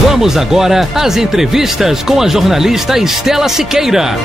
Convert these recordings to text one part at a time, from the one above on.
Vamos agora às entrevistas com a jornalista Estela Siqueira.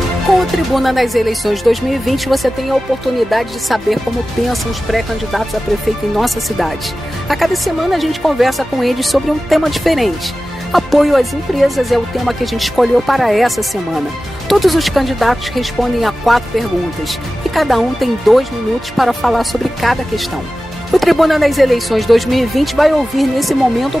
Com o Tribuna nas eleições 2020, você tem a oportunidade de saber como pensam os pré-candidatos a prefeito em nossa cidade. A cada semana a gente conversa com eles sobre um tema diferente. Apoio às empresas é o tema que a gente escolheu para essa semana. Todos os candidatos respondem a quatro perguntas e cada um tem dois minutos para falar sobre cada questão. O Tribuna nas Eleições 2020 vai ouvir nesse momento o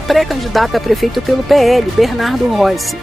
pré-candidato a prefeito pelo PL, Bernardo Rossi.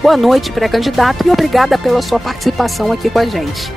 Boa noite, pré-candidato, e obrigada pela sua participação aqui com a gente.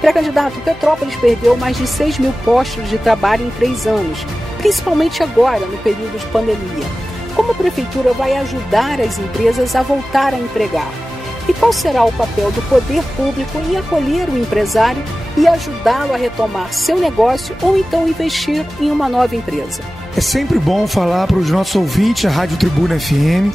Pré-candidato, Petrópolis perdeu mais de 6 mil postos de trabalho em três anos, principalmente agora, no período de pandemia. Como a prefeitura vai ajudar as empresas a voltar a empregar? E qual será o papel do poder público em acolher o empresário e ajudá-lo a retomar seu negócio ou então investir em uma nova empresa? É sempre bom falar para os nossos ouvintes a Rádio Tribuna FM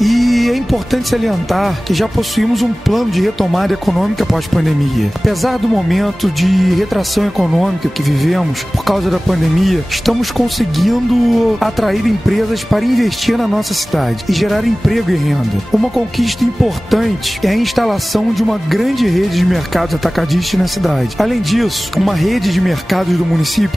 e é importante salientar que já possuímos um plano de retomada econômica pós-pandemia. Apesar do momento de retração econômica que vivemos por causa da pandemia, estamos conseguindo atrair empresas para investir na nossa cidade e gerar emprego e renda. Uma conquista importante é a instalação de uma grande rede de mercados atacadistas na cidade. Além disso, uma rede de mercados do município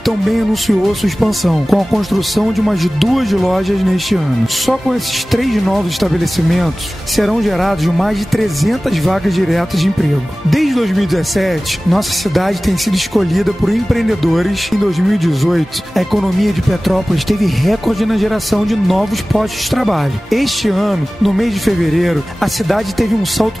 também anunciou sua expansão com a construção de uma de duas lojas neste ano. Só com esses três novos estabelecimentos serão gerados mais de 300 vagas diretas de emprego. Desde 2017, nossa cidade tem sido escolhida por empreendedores. Em 2018, a economia de Petrópolis teve recorde na geração de novos postos de trabalho. Este ano, no mês de fevereiro, a cidade teve um salto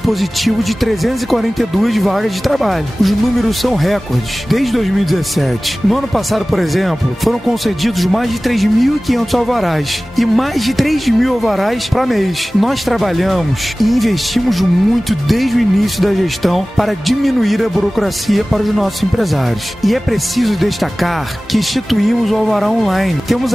positivo de 342 vagas de trabalho. Os números são recordes. Desde 2017. No ano passado, por exemplo, foram concedidos mais de 3.500 1.500 alvarás e mais de 3 mil alvarás para mês. Nós trabalhamos e investimos muito desde o início da gestão para diminuir a burocracia para os nossos empresários. E é preciso destacar que instituímos o Alvará Online. Temos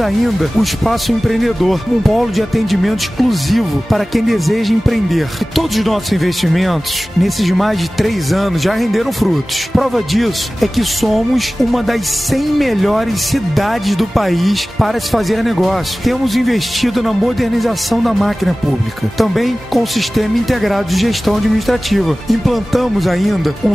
ainda o Espaço Empreendedor, um polo de atendimento exclusivo para quem deseja empreender. E todos os nossos investimentos, nesses mais de três anos, já renderam frutos. Prova disso é que somos uma das 100 melhores cidades do país para se fazer negócio. Temos investido na modernização da máquina pública, também com o sistema integrado de gestão administrativa. Implantamos ainda um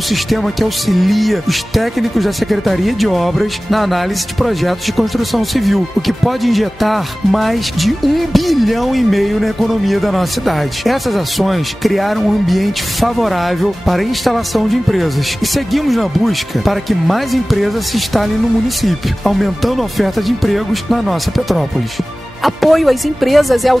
sistema que auxilia os técnicos da Secretaria de Obras na análise de projetos de construção civil, o que pode injetar mais de um bilhão e meio na economia da nossa cidade. Essas ações criaram um ambiente favorável para a instalação de empresas e seguimos na busca para que mais empresas se instalem no município, aumentando a oferta de empregos na nossa Petrópolis. Petrópolis. Apoio às empresas é o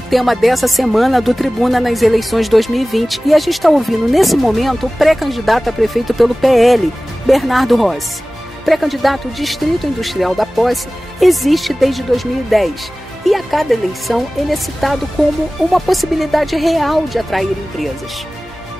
tema dessa semana do Tribuna nas eleições 2020 e a gente está ouvindo nesse momento o pré-candidato a prefeito pelo PL, Bernardo Rossi. Pré-candidato Distrito Industrial da Posse existe desde 2010 e a cada eleição ele é citado como uma possibilidade real de atrair empresas.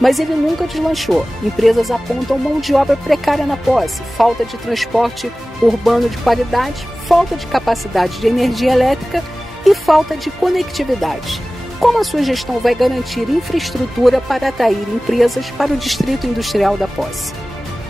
Mas ele nunca deslanchou. Empresas apontam mão de obra precária na posse, falta de transporte urbano de qualidade, falta de capacidade de energia elétrica e falta de conectividade. Como a sua gestão vai garantir infraestrutura para atrair empresas para o Distrito Industrial da Posse?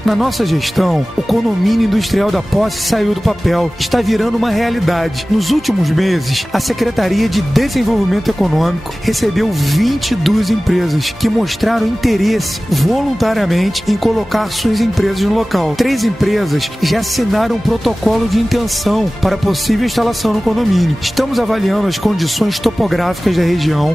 Na nossa gestão, o condomínio industrial da posse saiu do papel, está virando uma realidade. Nos últimos meses, a Secretaria de Desenvolvimento Econômico recebeu 22 empresas que mostraram interesse voluntariamente em colocar suas empresas no local. Três empresas já assinaram um protocolo de intenção para possível instalação no condomínio. Estamos avaliando as condições topográficas da região,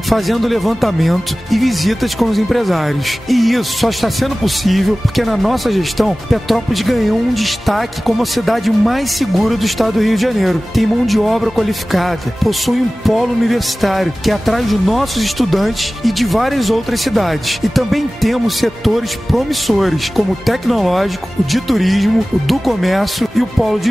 fazendo levantamento e visitas com os empresários. E isso só está sendo possível porque na nossa gestão gestão, Petrópolis ganhou um destaque como a cidade mais segura do estado do Rio de Janeiro. Tem mão de obra qualificada, possui um polo universitário que atrai os nossos estudantes e de várias outras cidades. E também temos setores promissores, como o tecnológico, o de turismo, o do comércio e o polo de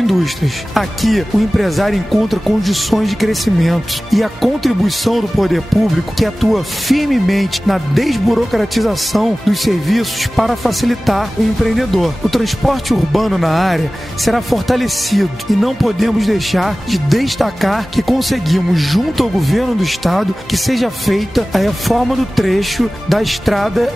indústrias. Aqui, o empresário encontra condições de crescimento e a contribuição do poder público que atua firmemente na desburocratização dos serviços para facilitar o empreendedor. O transporte urbano na área será fortalecido e não podemos deixar de destacar que conseguimos, junto ao governo do estado, que seja feita a reforma do trecho da estrada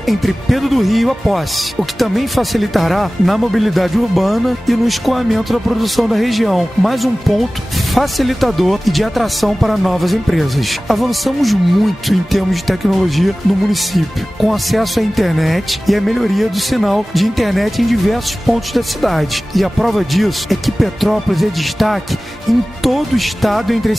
entre Pedro do Rio a Posse, o que também facilitará na mobilidade urbana e no escoamento da produção da região. Mais um ponto facilitador e de atração para novas empresas. Avançamos muito em termos de tecnologia no município, com acesso à internet e a melhoria do sinal de internet em diversos pontos da cidade. E a prova disso é que Petrópolis é destaque em todo o estado entre as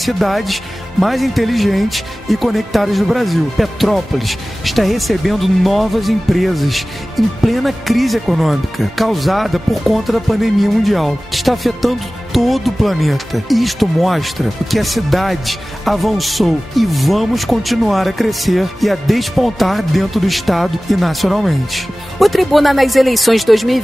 cidades mais inteligentes e conectadas do Brasil. Petrópolis está recebendo novas empresas em plena crise econômica causada por conta da pandemia mundial, que está afetando todo o planeta. Isto mostra que a cidade avançou e vamos continuar a crescer e a despontar dentro do estado e nacionalmente. O Tribuna nas eleições 2020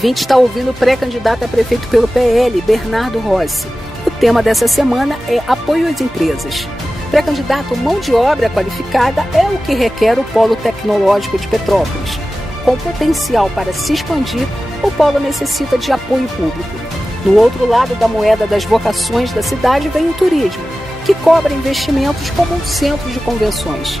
está ouvindo o pré-candidato a prefeito pelo PL, Bernardo Rossi. O tema dessa semana é apoio às empresas. Pré-candidato mão de obra qualificada é o que requer o polo tecnológico de Petrópolis. Com potencial para se expandir, o polo necessita de apoio público. No outro lado da moeda das vocações da cidade vem o turismo, que cobra investimentos como um centro de convenções.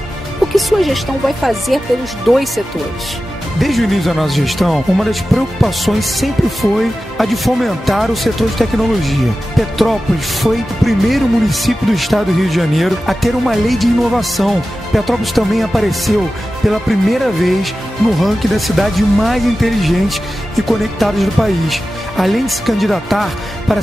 O que sua gestão vai fazer pelos dois setores? Desde o início da nossa gestão, uma das preocupações sempre foi a de fomentar o setor de tecnologia. Petrópolis foi o primeiro município do estado do Rio de Janeiro a ter uma lei de inovação. Petrópolis também apareceu pela primeira vez no ranking das cidades mais inteligentes e conectadas do país, além de se candidatar para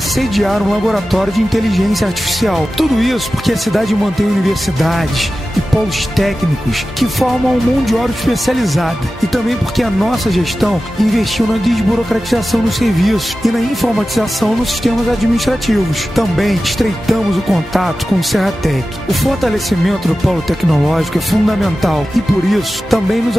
sediar um laboratório de inteligência artificial. Tudo isso porque a cidade mantém universidades e polos técnicos que formam uma mão de obra especializada e também porque a nossa gestão investiu na desburocratização dos serviços e na informatização nos sistemas administrativos. Também estreitamos o contato com o Serratec. O fortalecimento do polo tecnológico é fundamental e por isso também nos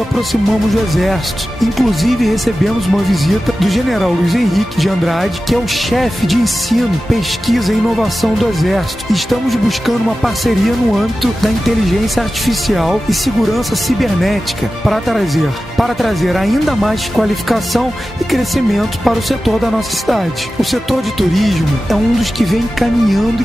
aproximamos do Exército. Inclusive recebemos uma visita do General Luiz Henrique de Andrade, que é o chefe de ensino, pesquisa e inovação do Exército. Estamos buscando uma parceria no âmbito da inteligência artificial e segurança cibernética para trazer para trazer ainda mais qualificação e crescimento para o setor da nossa cidade. O setor de turismo é um dos que vem caminhando e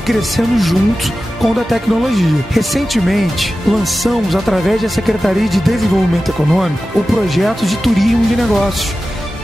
crescendo junto com o da tecnologia. Recentemente, lançamos, através da Secretaria de Desenvolvimento Econômico, o projeto de turismo de negócios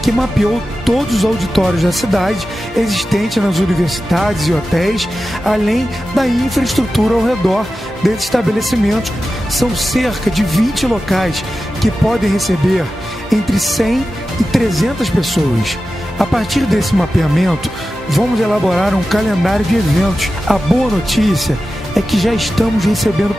que mapeou todos os auditórios da cidade existentes nas universidades e hotéis, além da infraestrutura ao redor desses estabelecimentos. São cerca de 20 locais que podem receber entre 100 e 300 pessoas. A partir desse mapeamento, vamos elaborar um calendário de eventos. A boa notícia é que já estamos recebendo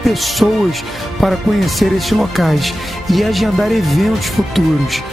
pessoas para conhecer esses locais e agendar eventos futuros.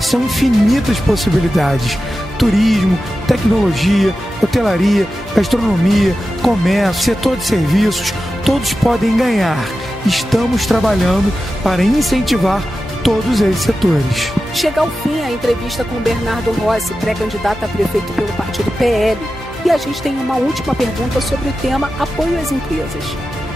São infinitas possibilidades: turismo, tecnologia, hotelaria, gastronomia, comércio, setor de serviços, todos podem ganhar. Estamos trabalhando para incentivar todos esses setores. Chega ao fim a entrevista com Bernardo Rossi, pré-candidato a prefeito pelo partido PL. E a gente tem uma última pergunta sobre o tema apoio às empresas.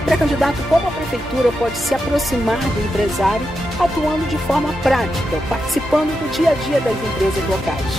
Pré-candidato, como a prefeitura pode se aproximar do empresário atuando de forma prática, participando do dia a dia das empresas locais?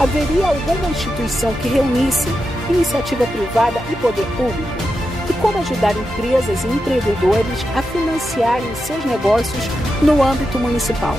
Haveria alguma instituição que reunisse iniciativa privada e poder público? E como ajudar empresas e empreendedores a financiarem seus negócios no âmbito municipal?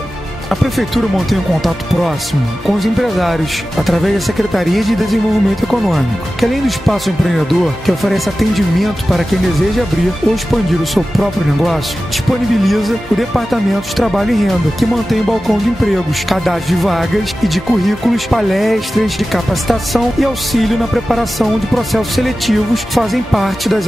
A Prefeitura mantém um contato próximo com os empresários através da Secretaria de Desenvolvimento Econômico, que além do espaço empreendedor, que oferece atendimento para quem deseja abrir ou expandir o seu próprio negócio, disponibiliza o Departamento de Trabalho e Renda, que mantém o balcão de empregos, cadastro de vagas e de currículos, palestras de capacitação e auxílio na preparação de processos seletivos fazem parte das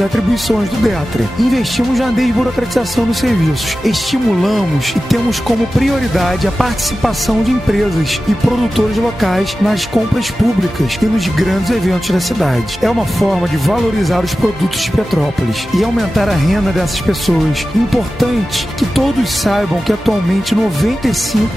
atribuições do DETRE. Investimos na desburocratização dos serviços, estimulamos e temos como prioridade a participação de empresas e produtores locais nas compras públicas e nos grandes eventos da cidade. É uma forma de valorizar os produtos de Petrópolis e aumentar a renda dessas pessoas. Importante que todos saibam que atualmente 95%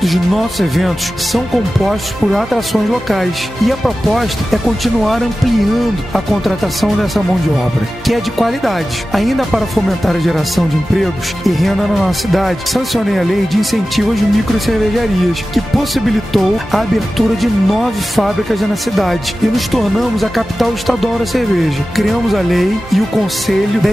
dos nossos eventos são compostos por atrações locais e a proposta é continuar ampliando a contratação dessa mão de obra, que é de qualidade. Ainda para fomentar a geração de empregos e renda na nossa cidade, sancionei a lei de incentivos de micro cervejarias, que possibilitou a abertura de nove fábricas na cidade e nos tornamos a capital estadual da cerveja. Criamos a lei e o Conselho da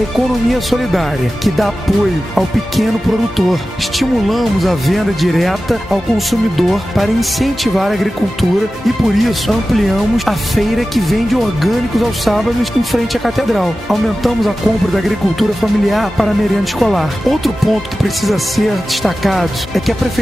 Economia Solidária, que dá apoio ao pequeno produtor. Estimulamos a venda direta ao consumidor para incentivar a agricultura e por isso ampliamos a feira que vende orgânicos aos sábados em frente à catedral. Aumentamos a compra da agricultura familiar para a merenda escolar. Outro ponto que precisa ser destacado é que a prefeitura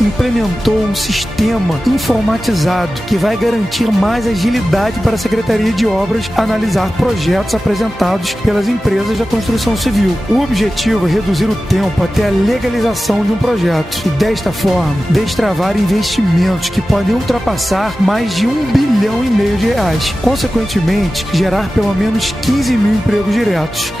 implementou um sistema informatizado que vai garantir mais agilidade para a Secretaria de Obras analisar projetos apresentados pelas empresas da construção civil. O objetivo é reduzir o tempo até a legalização de um projeto e, desta forma, destravar investimentos que podem ultrapassar mais de um bilhão e meio de reais. Consequentemente, gerar pelo menos 15 mil empregos diretos.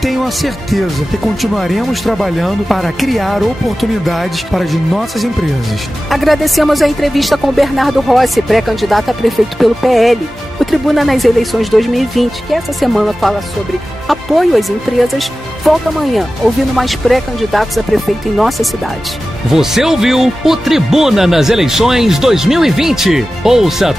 Tenho a certeza que continuaremos trabalhando para criar oportunidades para as nossas empresas. Agradecemos a entrevista com Bernardo Rossi, pré-candidato a prefeito pelo PL. O Tribuna nas eleições 2020, que essa semana fala sobre apoio às empresas, volta amanhã, ouvindo mais pré-candidatos a prefeito em nossa cidade. Você ouviu o Tribuna nas eleições 2020. Ouça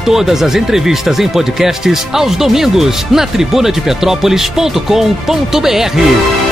todas as entrevistas em podcasts aos domingos na tribunadepetrópolis.com.br.